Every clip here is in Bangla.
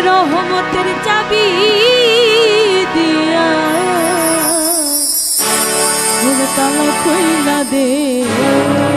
রহমতের চাবি দিয়া। তালা কইলা দে।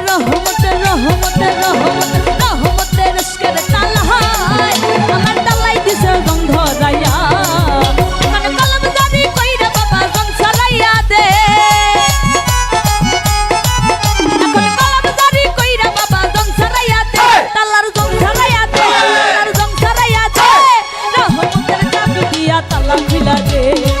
দিয়া তালা খুলা রে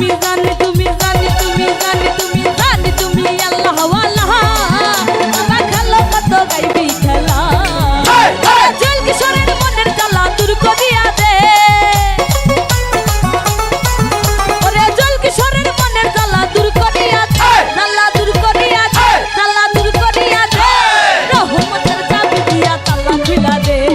Speed on the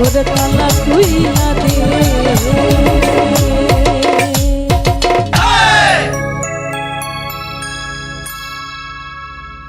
ওদের পাল্লা তুই না দিয়ে